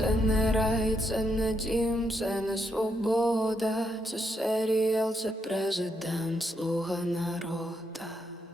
Це не рай, це не дім, це не свобода, це серіал, це президент, слуга народа.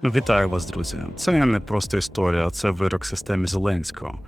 Вітаю вас, друзі. Це не просто історія, це вирок системі Зеленського.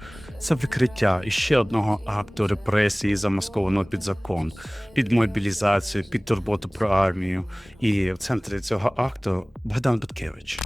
Це викриття іще одного акту репресії, замаскованого під закон, під мобілізацію, під турботу про армію. І в центрі цього акту Богдан Буткевич.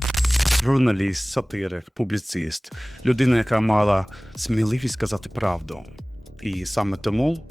Журналіст, сатирик, публіцист, людина, яка мала сміливість сказати правду. І саме тому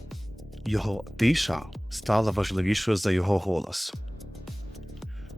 його тиша стала важливішою за його голос.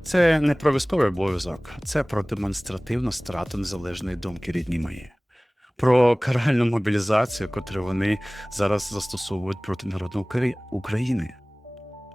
Це не про військовий обов'язок, це про демонстративну страту незалежної думки рідні мої, про каральну мобілізацію, котру вони зараз застосовують проти народу України.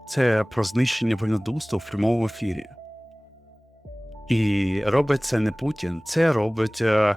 Це про знищення вольнодумства в прямому ефірі. І робить це не Путін, це робить е,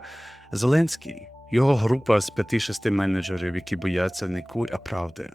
Зеленський, його група з 5-6 менеджерів, які бояться не куль, а правди.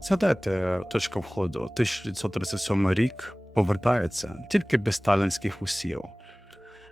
Згадайте е, точка входу 1937 рік повертається тільки без сталінських усів.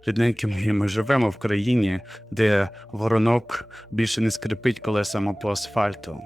Рідненькі мої, ми живемо в країні, де воронок більше не скрипить колесами по асфальту.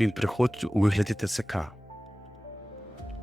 Він приходить у вигляді ТЦК.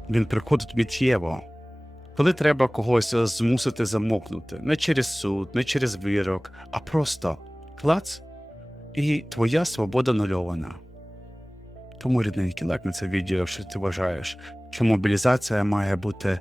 Він приходить миттєво. Коли треба когось змусити замокнути, не через суд, не через вирок, а просто клац, і твоя свобода нульована. Тому рідненький лайк на це відео, якщо ти вважаєш, що мобілізація має бути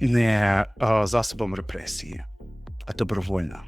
не а, засобом репресії, а добровольна.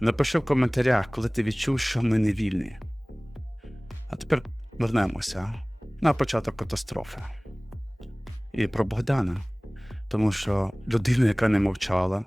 Напиши в коментарях, коли ти відчув, що ми не вільні. А тепер вернемося на початок катастрофи. І про Богдана. Тому що людина, яка не мовчала,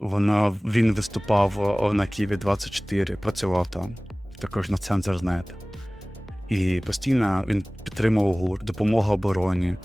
вона, він виступав е, на Києві 24, працював там, також на Цензорзнет. І постійно він підтримував ГУР, допомога обороні.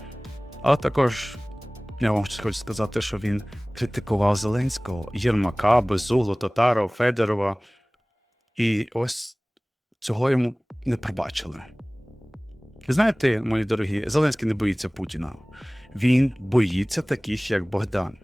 А також я вам хочу сказати, що він критикував Зеленського, Єрмака, Безуглу, Татарова, Федорова. І ось цього йому не пробачили. Знаєте, мої дорогі, Зеленський не боїться Путіна. Він боїться таких, як Богдан.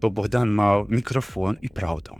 Бо Богдан мав мікрофон і правду.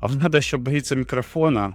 А влада, що боїться мікрофона,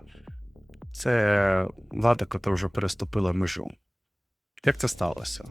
це влада, яка вже переступила межу. Як це сталося?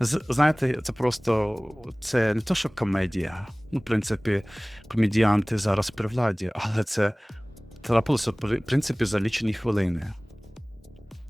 Знаєте, це просто це не то, що комедія. Ну, в принципі, комедіанти зараз при владі, але це трапилося в принципі за лічені хвилини.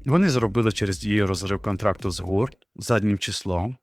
Вони зробили через дію розрив контракту з ГУР заднім числом.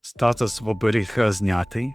Статус в оберіг е, знятий.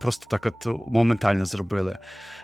Просто так от моментально зробили.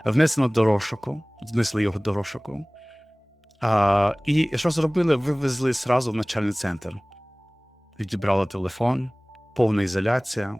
Внесено до розшуку, знесли його до розшуку. А, і що зробили? Вивезли сразу в начальний центр. Відібрали телефон, повна ізоляція,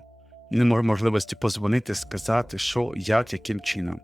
немає можливості позвонити, сказати, що, як, яким чином.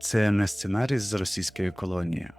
Це не сценарій з російської колонії.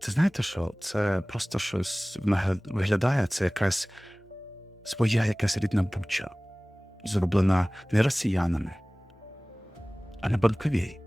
Це знаєте що? Це просто щось виглядає, це якась своя якась рідна буча, зроблена не росіянами, а на банковій.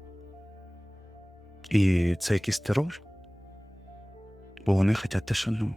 І це якийсь терор, бо вони хочуть тишину.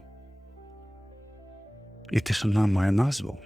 І тишина має назву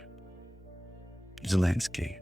Зеленський,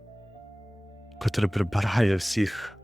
котрий прибирає всіх,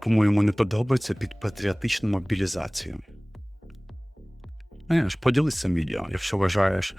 кому йому не подобається, під патріотичну мобілізацію. Знаєш, поділись цим відео, якщо вважаєш,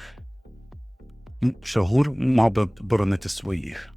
м, що ГУР мав би боронити своїх,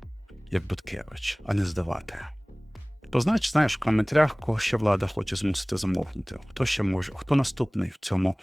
як Буткевич, а не здавати. Познач, знаєш, в коментарях, кого ще влада хоче змусити замовкнути, хто ще може, хто наступний в цьому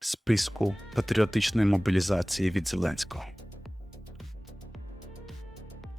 списку патріотичної мобілізації від Зеленського.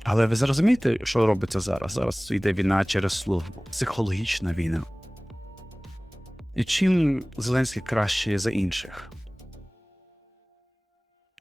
Але ви зрозумієте, що робиться зараз? Зараз йде війна через службу, психологічна війна. І чим Зеленський краще за інших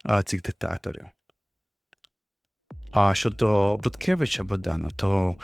а, цих диктаторів? А щодо Буткевича Богдана, то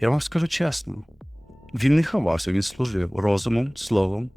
я вам скажу чесно: він не ховався, він служив розумом, словом,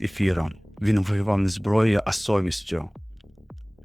ефіром. Він воював не зброєю, а совістю.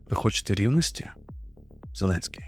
Ви хочете рівності? Зеленський.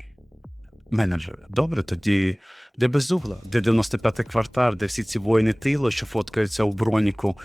Менеджери. Добре, тоді де безугла, де 95-й квартал, де всі ці воїни тилу, що фоткаються у броніку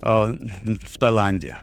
а, в Таїланді,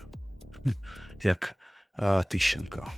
як а, Тищенко.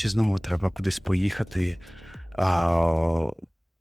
Чи знову треба кудись поїхати а,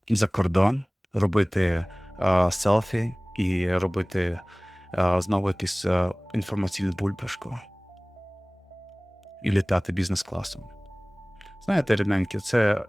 за кордон, робити а, селфі і робити е, знову якийсь е, інформаційний бульбашко і літати бізнес-класом. Знаєте, рідненькі, це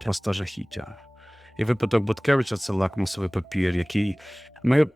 просто жахіття. І випадок Буткевича це лакмусовий папір, який ми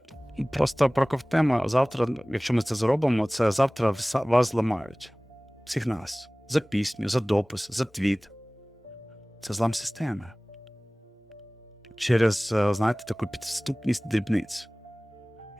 просто проковтемо. Завтра, якщо ми це зробимо, це завтра вас зламають. Всіх нас. За пісню, за допис, за твіт. Це злам системи. Через, е, знаєте, таку підступність дрібниць.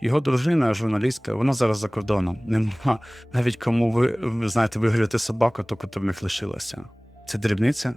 Його дружина, журналістка, вона зараз за кордоном. Нема навіть кому ви, знаєте, виграти собаку, то котра в них лишилася. Це дрібниця,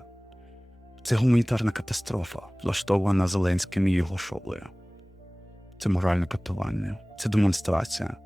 це гуманітарна катастрофа, влаштована Зеленським і його шоблею. Це моральне катування, це демонстрація.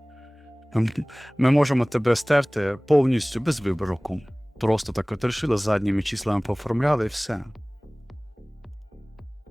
Ми можемо тебе стерти повністю без вибору. Просто так от задніми числами пооформляли і все.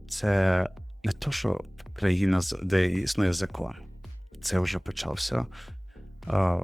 Це не то, що країна, де існує закон. Це вже почався. А,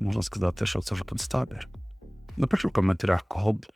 можна сказати, що це вже концтабір. Напиши в коментарях, кого б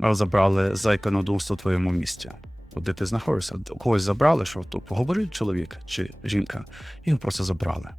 забрали за іконодумство в твоєму місті. Де ти знаходишся, когось забрали, що тут поговорив чоловік чи жінка, і його просто забрали.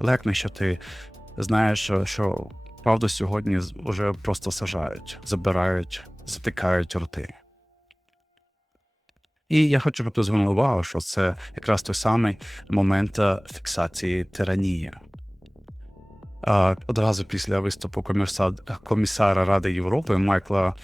Лекне, що ти знаєш, що, що правду сьогодні вже просто сажають, забирають, затикають роти. І я хочу, щоб ти звернув увагу, що це якраз той самий момент е, фіксації тиранії. Одразу після виступу комісара Ради Європи Майкла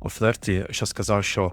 Офлерті, що сказав, що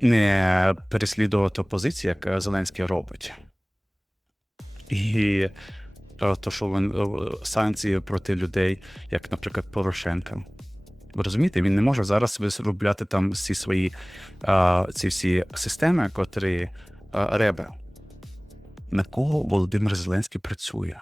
не переслідувати опозицію, як е, Зеленський робить. І то, що він е, санкції проти людей, як, наприклад, Порошенка. Ви розумієте, він не може зараз виробляти там всі свої а, ці всі системи, котрі а, ребе. На кого Володимир Зеленський працює?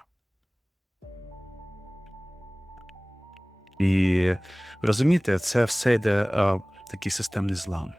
І розумієте, це все йде а, такий системний злам.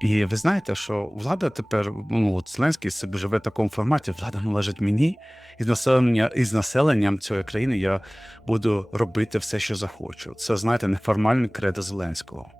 І ви знаєте, що влада тепер, ну от Зеленський собі живе в такому форматі, влада належить мені, і з населення, і з населенням цієї країни я буду робити все, що захочу. Це, знаєте, неформальний кредо Зеленського.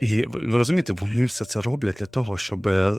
І ви розумієте, вони все це роблять для того, щоб е,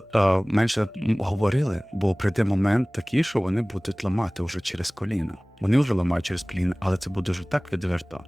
менше говорили, бо прийде момент такий, що вони будуть ламати вже через коліно. Вони вже ламають через коліно, але це буде вже так відверто.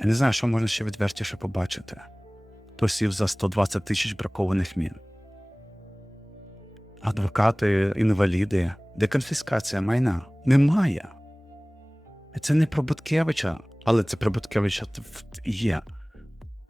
Я не знаю, що можна ще відвертіше побачити. Хто сів за 120 тисяч бракованих мін. Адвокати, інваліди, деконфіскація майна немає. Це не про Буткевича, але це про Буткевича є.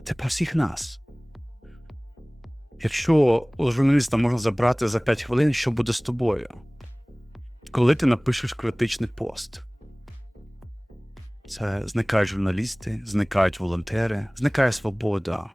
Це про всіх нас. Якщо журналіста можна забрати за 5 хвилин, що буде з тобою? Коли ти напишеш критичний пост? Це зникають журналісти, зникають волонтери, зникає свобода.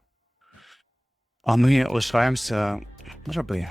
А ми лишаємося раби,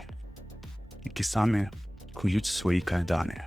які самі кують свої кайдани.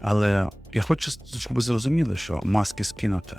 Але я хочу, щоб ви зрозуміли, що маски скинуті.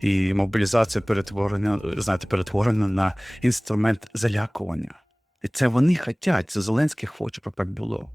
І мобілізація перетворена, знаєте, перетворена на інструмент залякування. І це вони хочуть, це Зеленський хоче, щоб так було.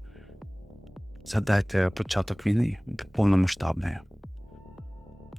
Згадайте початок війни, повномасштабної.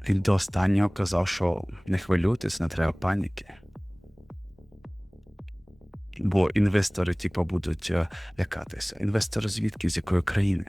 Він до останнього казав, що не хвилюйтесь, не треба паніки. Бо інвестори, типу, будуть е, лякатися. Інвестори звідки, з якої країни?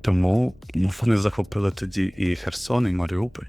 Тому ну, вони захопили тоді і Херсон, і Маріуполь.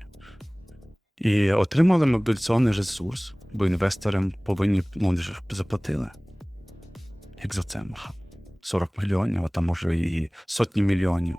І отримали мобілізаційний ресурс, бо інвесторам повинні ну, заплатили. Як за це? 40 мільйонів, а там може і сотні мільйонів.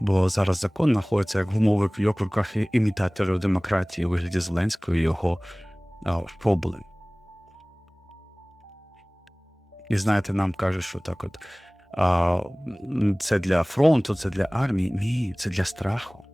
Бо зараз закон знаходиться як гумовий квійок в руках імітаторів демократії у вигляді Зеленського і його проблем. І знаєте, нам кажуть, що так от а, це для фронту, це для армії. Ні, це для страху,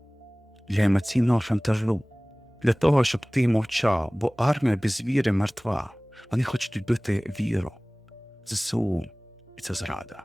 для емоційного шантажу, для того, щоб ти мовчав, бо армія без віри мертва. Вони хочуть відбити віру, ЗСУ, і це зрада.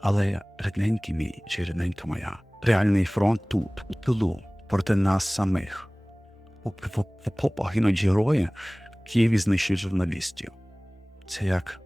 Але рідненький мій чи рідненька моя, реальний фронт тут, у тилу, проти нас самих. Окопах гинуть герої, в Києві знищують журналістів. Це як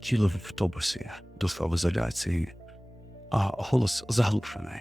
тіло в автобусі, душа в ізоляції, а голос заглушений.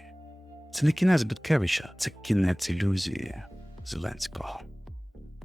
Це не кінець Буткевича, це кінець ілюзії Зеленського.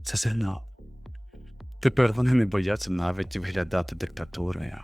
Це сигнал. Тепер вони не бояться навіть виглядати диктатурою.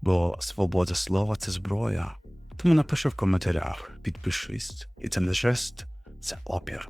Бо свобода слова це зброя. Тому напиши в коментарях, підпишись. І це не жест, це опір.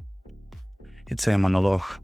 І цей монолог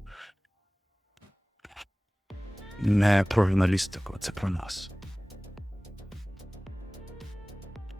не про журналістику, це про нас.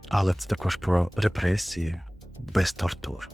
Але це також про репресії без тортур.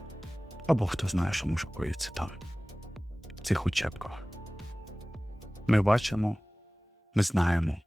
Або хто знає, що може коїться там, в цих учебках. Ми бачимо, ми знаємо,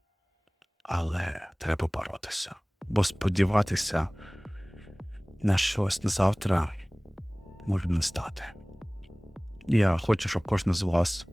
але треба боротися. Бо сподіватися на щось на завтра може не стати. Я хочу, щоб кожен з вас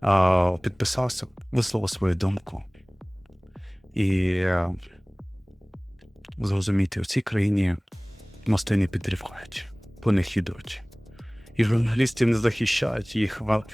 а, підписався, висловив свою думку. І е, зрозуміти, в цій країні мости не підривають, по них йдуть. І журналістів не захищають, їх ва-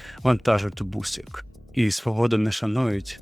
у бусик. І свободу не шанують,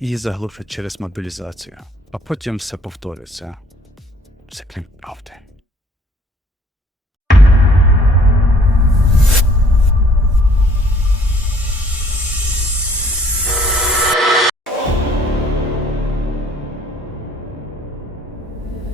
її заглушать через мобілізацію. А потім все повторюється. Все крім правди.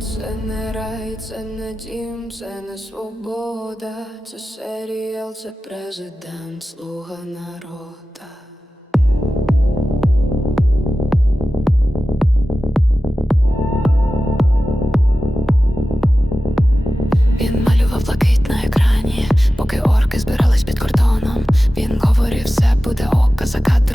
Це не рай, це не дім, це не свобода, це серіал, це президент, слуга народа.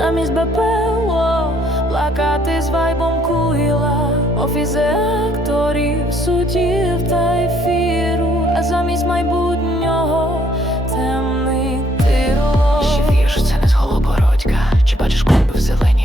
Замість БПЛО плакати з вайбом куїла, офіси акторів, судів та ефіру, а замість майбутнього темний тирло. Ще вірш, це не з Голобородька. Чи бачиш клуби в зеленій